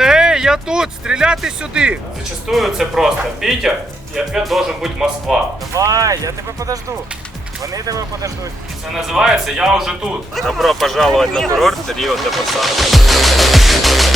Ей, я тут! Стріляти сюди! Зачастую це просто Питер, і ответ должен бути Москва. Давай, я тебе подожду. Вони тебе подождуть. Це називається Я уже тут. Добро пожаловать на курорт Рио де Посадо.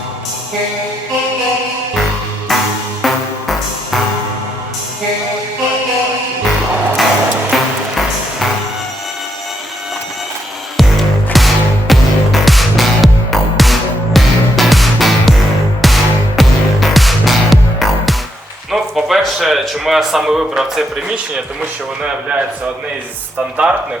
По-перше, чому я саме вибрав це приміщення, тому що воно є одне із стандартних,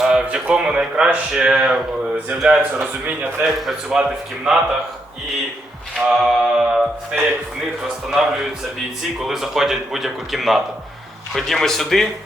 е, в якому найкраще е, з'являється розуміння те, як працювати в кімнатах і е, те, як в них встановлюються бійці, коли заходять в будь-яку кімнату. Ходімо сюди.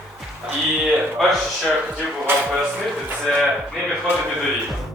І перше, що я хотів би вам пояснити, це не підходити до вікна.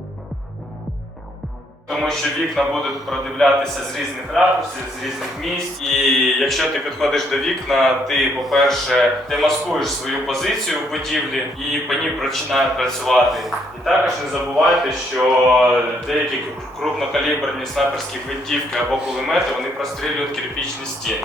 Тому що вікна будуть продивлятися з різних ракурсів, з різних місць. І якщо ти підходиш до вікна, ти, по-перше, демаскуєш свою позицію в будівлі і по ній починає працювати. І також не забувайте, що деякі крупнокаліберні снайперські гвинтівки або кулемети вони прострілюють кирпичні стіни.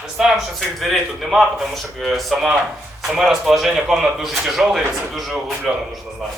Представимо, що цих дверей тут нема, тому що е, сама, саме розположення комнат дуже тяжеле і це дуже углублено, нужно знати.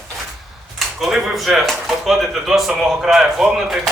Коли ви вже підходите до самого краю комнати,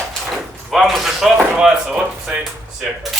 вам уже що відкривається от цей сектор.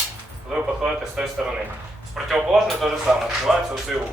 Коли ви підходите з тої сторони. З противоположної те ж саме, відкривається оцей угол.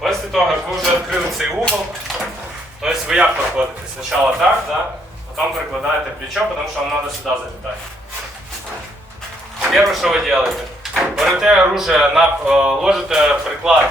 Після того, як ви вже відкрили цей угол, то есть ви як проходите? Спочатку так, да? потім прикладаєте плечо, тому що вам треба сюди залітати. Перше, що ви робите? Берете оружие, э, ложите приклад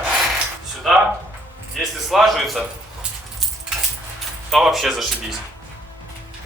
сюда. Если слаживается, то вообще зашибись.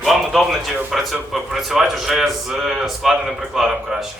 Вам удобно ті- працю- працювати вже з складеним прикладом краще.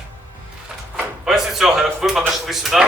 Після цього, як ви підійшли сюди,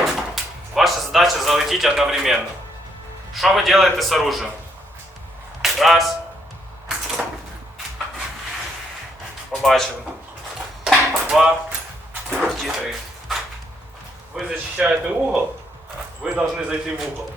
ваша задача залетіти одновременно. Що ви робите з оружием? Раз. Побачили. Два. Три. Вы защищаете угол, вы должны зайти в угол,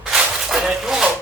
занять угол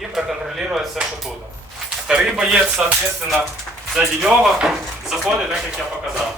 и проконтролировать все, что тут. Второй боец, соответственно, сзади него заходит, так как я показал.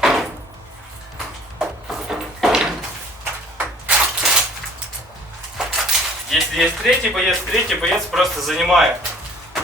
Если есть третий боец, третий боец просто занимает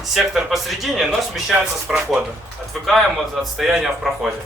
сектор посередине, но смещается с прохода. Отвыкаем от отстояния в проходе.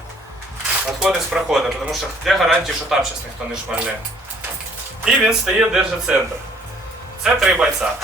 Отходи з проходу, тому що для гарантії, що там зараз ніхто не шмальне. І він стоїть, держить центр. Це три бойця.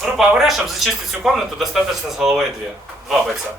Грубо говоря, щоб зачистити цю комнату, достаточно з головою дві. Два бойця.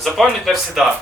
Запомнить навсегда.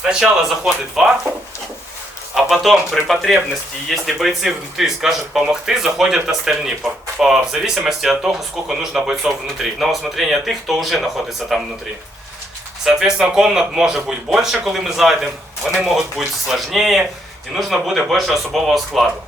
Сначала заходит два, а потом при потребности, если бойцы внутри скажут помогти, заходят остальные, по, по- в зависимости от того, сколько нужно бойцов внутри. На усмотрение тих, хто вже знаходиться там внутри. Соответственно, комнат може бути більше, коли ми зайдемо, вони можуть бути сложнее, і нужно буде більше особового складу.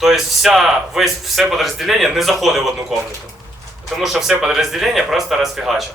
Тобто вся, весь, все підрозділення не заходить в одну комнату. Тому що все підрозділення просто розфігачить.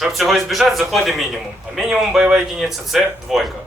Щоб цього збіжати, заходить мінімум. А мінімум бойової единиці це двойка.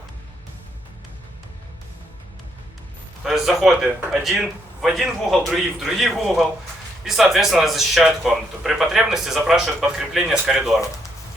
Тобто заходить один в один в угол, другий в другий в угол. И, соответственно, защищают комнату. При потребности запрашивают подкрепление с коридора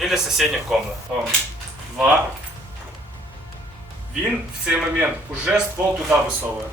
или соседних комнат. Два. Він в цей момент уже ствол туди висовує.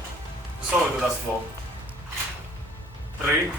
Висовує туди ствол. Три.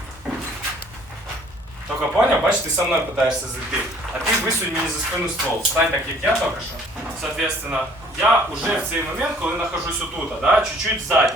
Только понял, бачиш, ти со мною питаєшся зайти. А ти висунь мені за спину ствол. Стань так, як я тільки що. Соответственно, я уже в цей момент, коли нахожусь отут, да, чуть-чуть ззаді.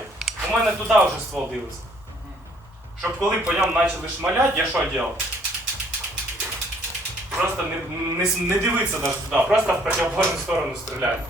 У мене туди вже ствол дивиться. Щоб коли по ньому почали шмалять, я що робив? Просто не, не, с- не дивитися навіть туди, просто в противоположну сторону стріляти.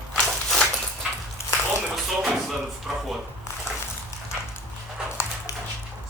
Ствол не висовується в проход.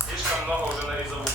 слишком много уже нарезов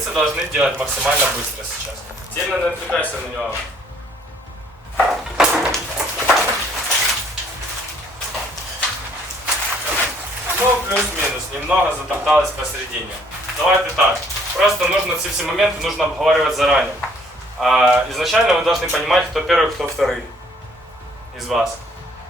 Это должны делать максимально быстро сейчас. Сильно не отвлекайся на него. Ну, плюс-минус, немного затопталось посередине. Давайте так. Просто нужно все все моменты нужно обговаривать заранее. А, изначально вы должны понимать, кто первый, кто второй из вас.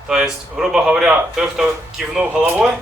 То есть, грубо говоря, той, кто кивнул головой,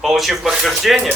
получив подтверждение,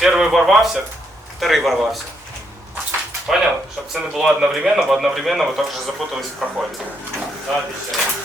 первый ворвався, второй ворвався. Понял? Щоб це не було одновременно, бо одновременно ви також запутались в проході. Давайте ще раз.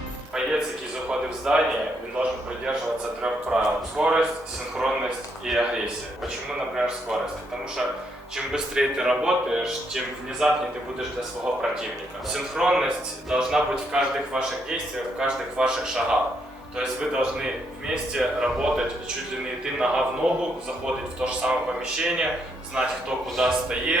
Боєць, який заходить в здание, він должен придерживаться трех правил. Скорость, синхронность и агрессия. Почему, например, скорость? Потому что чем быстрее ты работаешь, тем внезапнее ты будешь для своего противника. Синхронность должна быть в каждых ваших действиях, в каждых ваших шагах. То есть вы должны вместе работать, чуть ли не идти нога в ногу, заходить в то же самое помещение, знать, кто куда стоит,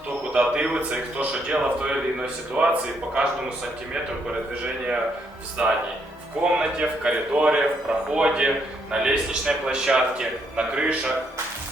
кто куда дивиться и кто что делал в той или иной ситуации по каждому сантиметру передвижения в здании. В комнате, в коридоре, в проходе, на лестничной площадке, на крышах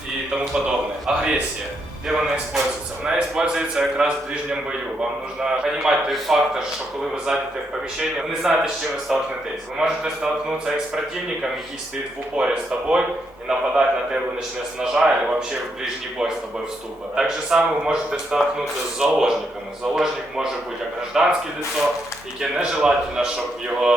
и тому подобное. Агрессия. Де вона используется? Вона используется как раз в ближнем бою. Вам нужно понимать той фактор, що коли ви зайдете в поміщення, ви не знаєте, з чим ви столкнетесь. Ви можете столкнутися з противником, який стоїть в упорі з тобою і нападати на тебе почне з ножа, або вообще в ближній бой з тобою вступить. Так само ви можете столкнутися з заложниками. Заложник може бути як гражданське лицо, яке нежелательно, щоб його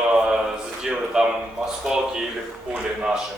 е, заділи там осколки або пулі наші.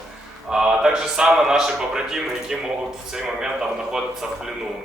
А также само наши побратимы, які могут в цей момент там находиться в плену.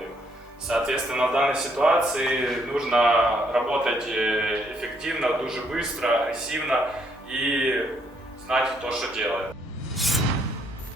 Соответственно, в данной ситуации нужно работать э, эффективно, дуже быстро, агрессивно и знать, кто что делает.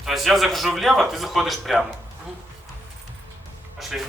То есть я захожу влево, ты заходишь прямо. Пошли.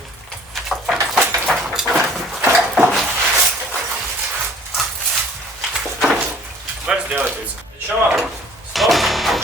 Теперь сделай. Ничего, стоп.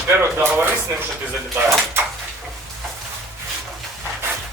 Во-первых, договорись с ним, что ты залетаешь.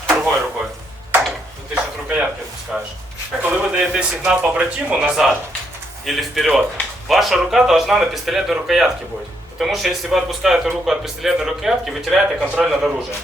Другой рукой. Ну ти ж от рукоятки відпускаєш. Коли ви даєте сигнал побратиму назад или вперед, ваша рука должна на пистолетной рукоятке быть. Потому что если вы отпускаете руку от пистолетной рукоятки, вы теряете контроль над оружием.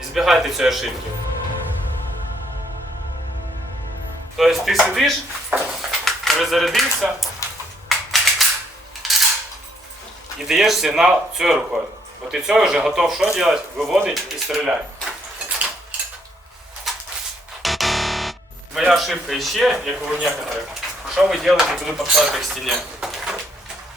Избегайте цієї ошибки. То есть ти сидиш, перезарядився і даєш сигнал цією рукою. Бо ти цією вже готов що робити? Виводить і стріляти. Твоя ошибка ще, як у некоторых. Що ви робите, коли підходите к стіні?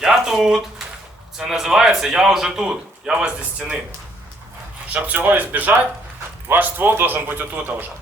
Я тут. Це називається я вже тут. Я вас возле стіни. Щоб цього ізбіжати, ваш ствол должен бути отут вже.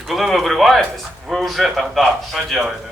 І коли ви вриваєтесь, ви вже тоді що робите?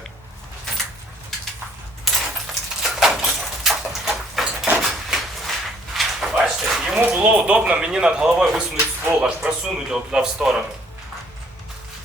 йому було удобно мені над головою висунути ствол, аж просунути його туди в сторону.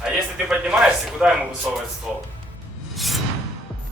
А если ты поднимаешься, куда ему высовывать ствол?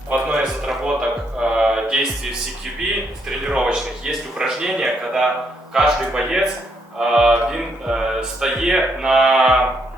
В одной из отработок э, действий в CQB, в тренировочных, есть упражнение, когда каждый боец э, він, э, стає на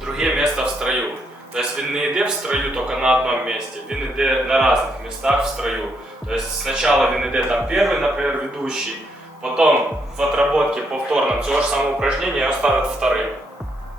друге место в строю. То есть він не йде в строю тільки на одному місці, він йде на різних містах в строю. То есть спочатку він йде там перший, наприклад, ведущий, потім в отработке повторно цього ж самого упражнения його ставлять вторым.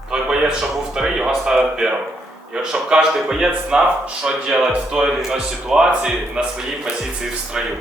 Той боєць, що був вторий, його ставлять першим. І от щоб кожен боєць знав, що робити в той чи іншій ситуації на своїй позиції в строю.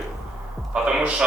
Тому що,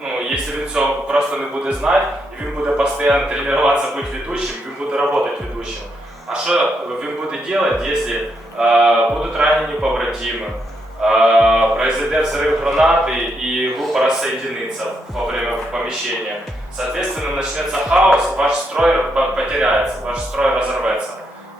ну, якщо він цього просто не буде знати, і він буде постійно тренуватися бути ведучим, він буде працювати ведучим. А що він буде робити, якщо е, будуть ранені побратими, э, произойдет взрыв гранаты и группа рассоединится во время помещения. Соответственно, начнется хаос, ваш строй по- потеряется, ваш строй разорвется.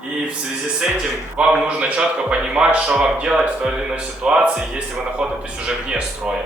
И в связи с этим вам нужно четко понимать, что вам делать в той или иной ситуации, если вы находитесь уже вне строя.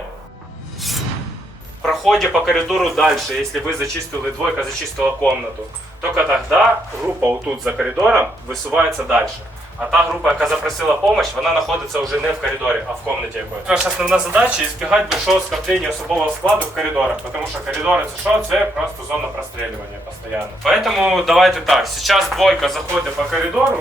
В проходе по коридору дальше, если вы зачистили, двойка зачистила комнату, только тогда группа вот тут за коридором высувается дальше. А та група, яка запросила допомогу, вона знаходиться вже не в коридорі, а в кімнаті якоїсь. Наша основна задача избегать большого скопления особового складу в коридорах, потому що коридори це що? Це просто зона прострілювання постійно. Поэтому давайте так, сейчас двойка заходить по коридору,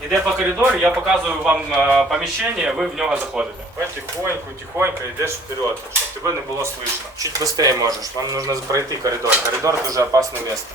Іде по коридору, я показую вам е, поміщення, ви в нього заходите. Потихоньку, тихонько йдеш вперед, щоб тебе не було слышно. Чуть быстрее можеш, вам нужно пройти коридор. Коридор дуже опасне місце.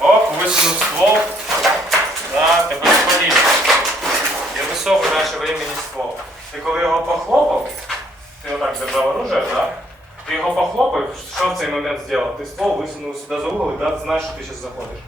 Оп, висунув ствол. Да, тебе спалили. Я висовую наше времени ствол. Ти коли його похлопав, ти отак держав оружие, так? Ти його похлопав, що в цей момент зробив? Ти ствол висунув сюди за угол і да, знаєш, що ти зараз заходиш.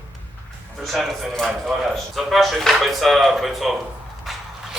Обращай на це внимание, давай дальше. Запрашивайте бойця, бойцов.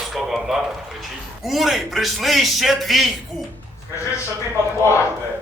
Сколько вам надо, кричіть. Кури, прийшли ще двійку. Скажи, що ти підходиш, блядь.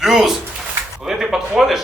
Плюс. Коли ти підходиш,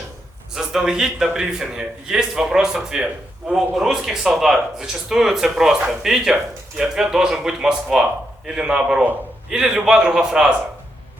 заздалегідь на брифінгі є вопрос-ответ. У русских солдат зачастую це просто Питер, і ответ должен бути Москва. Или наоборот. Или люба друга фраза.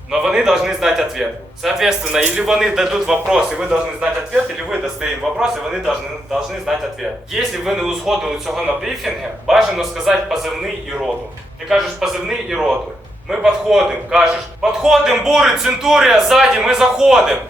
Но вони должны знать ответ. Соответственно, или вони дадуть вопрос, і ви должны знать ответ, или ви дасте їм вопрос, і вони должны, должны знать ответ. Якщо ви не узгодили цього на брифінгі, бажано сказати позивний і роту. Ти кажеш позивний і роту. Ми підходимо, кажеш, підходимо, бури, центурія, ззаді, ми заходимо.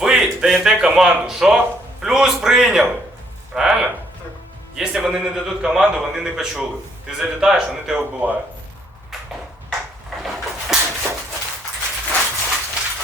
Ви даєте команду, що? Плюс прийняли. Правильно? Якщо вони не дадуть команду, вони не почули. Ти залітаєш, вони тебе вбивають.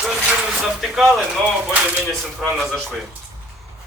Плюс-мінус завтикали, але більш-менш синхронно зайшли.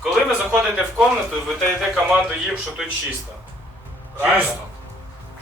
Коли ви заходите в кімнату, ви даєте команду їм, що тут чисто. Правильно? Чисто.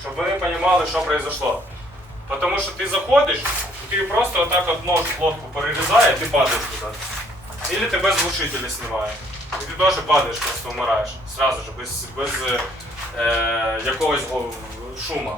Щоб вони розуміли, що произошло. Потому що ти заходиш, ти просто отак от нож в лодку перерізає, і ти падаєш туди. Или тебе з глушителя знімає. І ти теж падаєш, просто вмираєш. Сразу же, без, без е, якогось го- шума.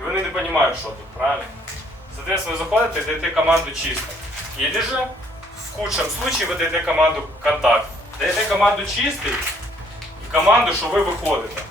І вони не розуміють, що тут, правильно? Соответственно, заходите і даєте команду чисто. Или же, в худшем случае, ви даєте команду контакт. Даєте команду чистий і команду, що ви виходите.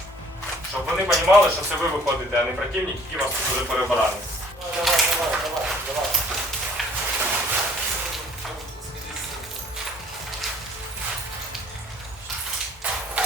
Щоб вони розуміли, що це ви виходите, а не противник, який вас тут буде перебирати.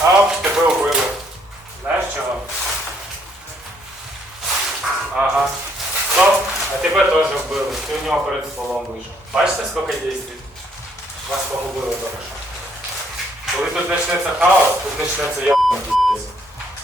А, тебе вбили. Знаєш чого? Ага. Стоп, а тебе теж вбили. Ти у нього перед стволом вийшов. Бачите, скільки дійствій? Вас погубили що. Коли тут почнеться хаос, тут почнеться ябаний піздець.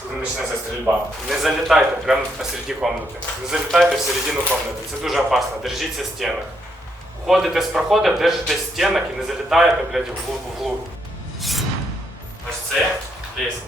Коли почнеться стрільба. Не залітайте прямо посередині кімнати. Не залітайте в середину кімнати. Це дуже опасно. Держіться стінок. Ходите з проходу, держитесь стінок і не залітаєте, блядь, вглуб вглуб. Лестница.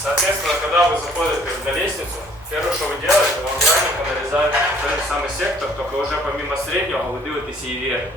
Соответственно, когда вы заходите на лестницу, первое, что вы делаете, вам аккуратненько нарезают тот же самый сектор, только уже помимо среднего вы дивитесь и вверх.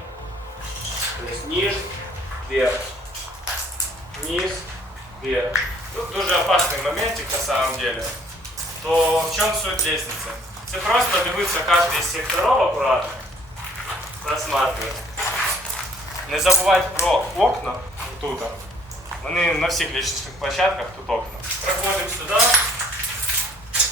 То есть низ, вверх, низ, вверх. Тут дуже опасный моментик на самом деле. То в чем суть лестницы? Це просто дивитися каждый из секторов аккуратно, просматривать. Не забувайте про окна тут. Вони на всіх лестничних площадках тут окна. Проходимо сюди.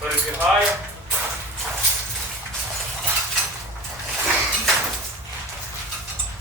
Перебігаємо.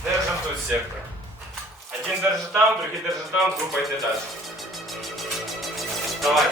Держим тут сектор. Один держит там, другий держит там, группа йде далі. Давай.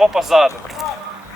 Або позаду.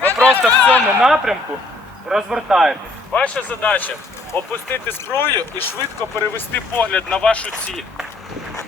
Ви просто в цьому напрямку розвертаєтесь. Ваша задача опустити зброю і швидко перевести погляд на вашу ціль.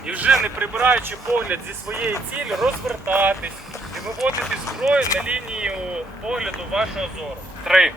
І вже не прибираючи погляд зі своєї цілі, розвертатись і виводити зброю на лінію погляду вашого зору. Три.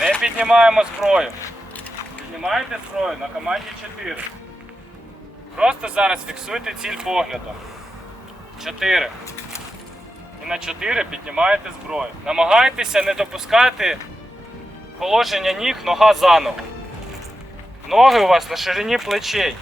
Не піднімаємо зброю. Піднімаєте зброю на команді 4. Просто зараз фіксуйте ціль поглядом. 4. І на 4 піднімаєте зброю. Намагайтеся не допускати положення ніг нога за ногу. Ноги у вас на ширині плечей.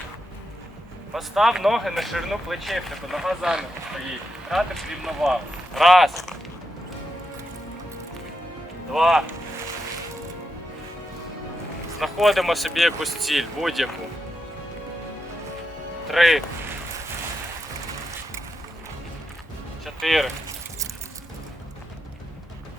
Постав ноги на ширину плечей, тебе нога заміна стоїть. Втратив рівновагу. Раз. Два. Знаходимо собі якусь ціль, будь-яку. Три. Чотири.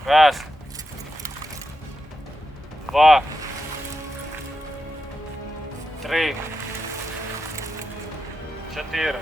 Раз. Два. Три. Чотири.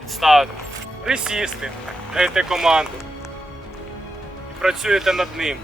Підставити. Присісти. Даєте команду. І працюєте над ним.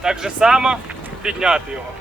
Так же само підняти його.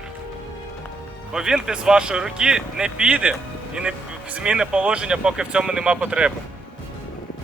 Бо він без вашої руки не піде і не зміни положення, поки в цьому нема потреби.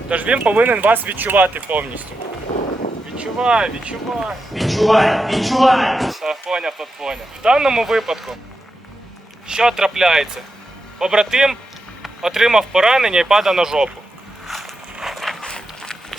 Тож він повинен вас відчувати повністю. Відчувай, відчувай. Відчувай, відчувай! Поняв, тут поняв. В даному випадку, що трапляється? Побратим отримав поранення і падає на жопу.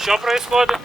Що відбувається?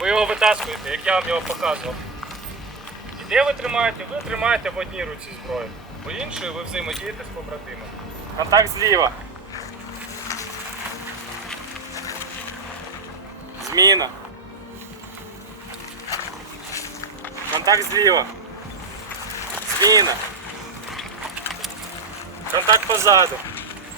Ви його витаскуєте, як я вам його показував. І де ви тримаєте? Ви тримаєте в одній руці зброю. По іншої ви взаємодієте з побратимом. Контакт зліва. Зміна. Контакт зліва. Зміна. Контакт позаду.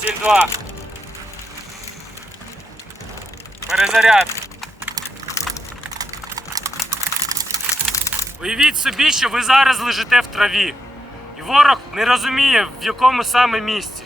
Ціль 2. Перезаряд. Уявіть собі, що ви зараз лежите в траві. І ворог не розуміє, в якому саме місці.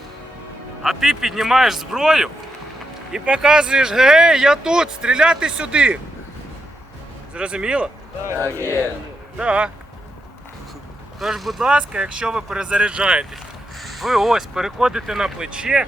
А ти піднімаєш зброю І показуєш, гей, я тут, стріляти сюди. Зрозуміло? Так є. Так. Тож, будь ласка, якщо ви перезаряджаєтесь, ви ось переходите на плече.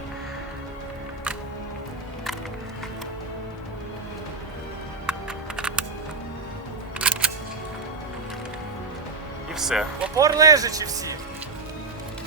І все. Опор лежачи всі.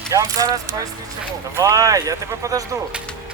Я вам зараз поясню чому. Давай, я тебе подожду.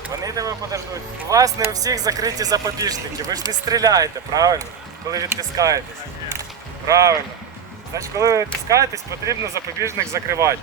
Вони тебе подождуть. У вас не у всіх закриті запобіжники. Ви ж не стріляєте, правильно? Коли відтискаєтесь. Правильно. Значить, коли ви відтискаєтесь, потрібно запобіжник закривати.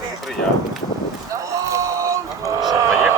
Це неприємно. Що, поїхали?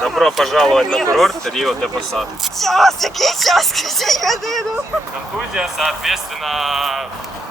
Добро пожаловать на курорт Рио де Посад. Час, який час, скажіть годину. Контузия, соответственно,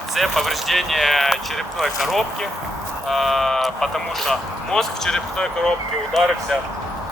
це повреждение черепной коробки, э, потому что мозг в черепной коробке ударився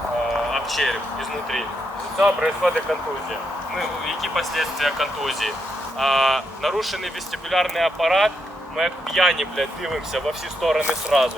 э, об череп изнутри. Из-за цього происходит контузія. Ми, які последствия контузії? А, нарушений вестибулярний апарат, ми як п'яні, блядь, дивимося во всі сторони сразу.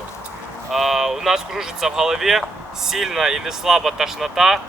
А, у нас кружится в голове сильно или слабо тошнота.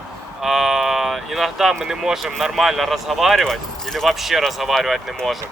Иногда мы не можем нормально разговаривать или вообще разговаривать не можем.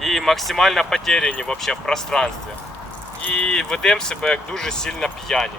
І максимально потеряні вообще в пространстві. І ведемо себе як дуже сильно п'яні.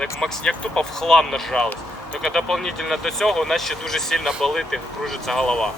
Як, як тупо в хлам нажрались. Тільки дополнительно до цього у нас ще дуже сильно болить і кружиться голова.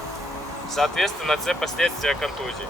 Соответственно, це последствия контузії.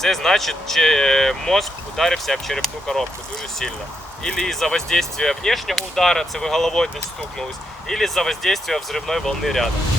Це значить, чи е, мозг ударився об черепну коробку дуже сильно. Или из-за воздействия внешнего удара, це ви головою десь стукнулись, или из-за воздействия взрывной волны рядом.